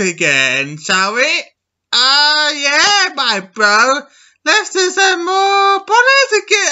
again, shall we? Oh, uh, yeah, my bro. Let's do some more bodies again.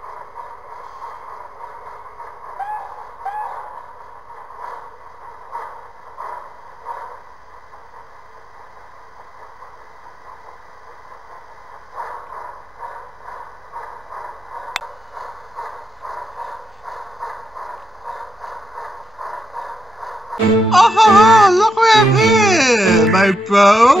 Oh, ho, look what I'm here, my bro.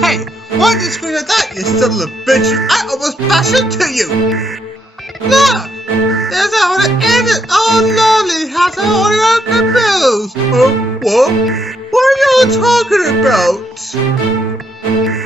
Hey, why did you scream at that, you son of a bitch? I almost bashed into you. Look, there's a whole edit. Oh, lovely, has a whole open bills. Oh, what? What are you talking about?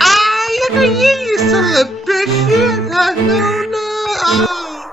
Ah, look at you, you son of a shit! I don't know!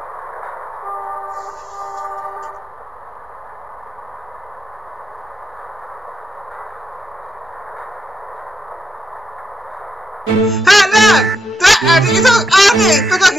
Hey look! That edit is on it because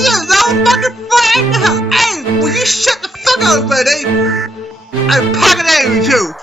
his own fucking friend! Hey, will you shut the fuck up buddy? I'm packing at you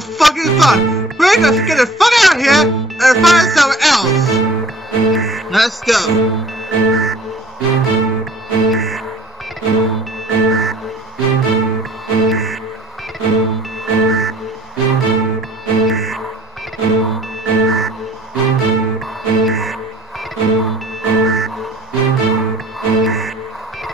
fucking fun. We're gonna get the fuck out of here and find somewhere else. Let's go.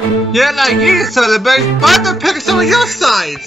Yeah, like you, celebrate, but the pics on your side.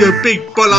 You big bull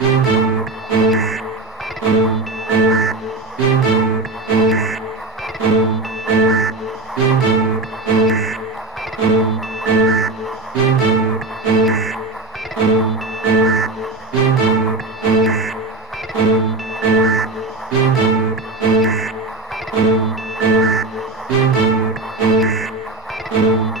eyes. On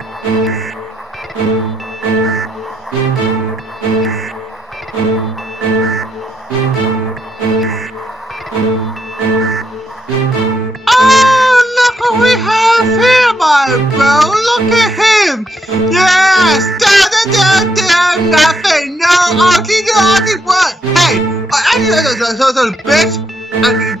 So, bitch. And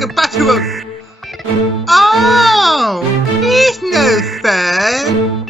to get back to him. Oh, he's no fan.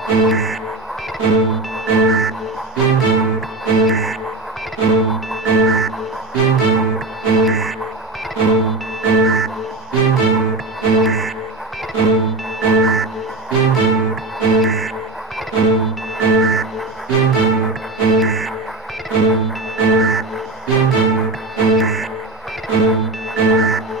Oh,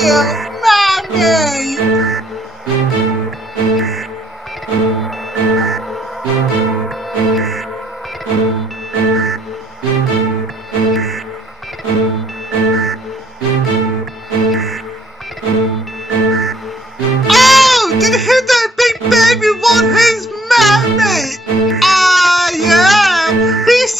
telling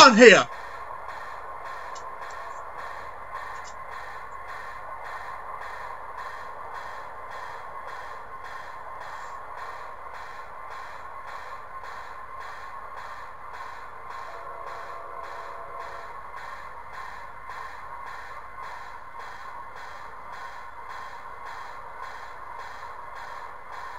on here?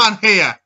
On here?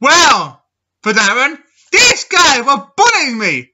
Well, for Darren, these guys were bullying me.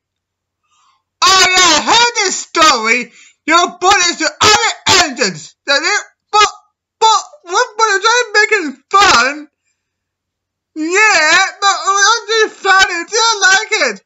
Oh yeah, I uh, heard this story. Your bullies to other engines. But, but, what bullies are making fun? Yeah, but I'm just fun and still like it.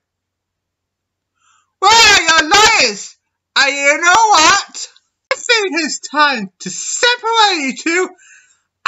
Well, you're liars. And you know what? I think it's time to separate you two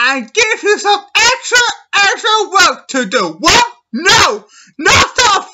and give you some extra, extra work to do. What? No! Not the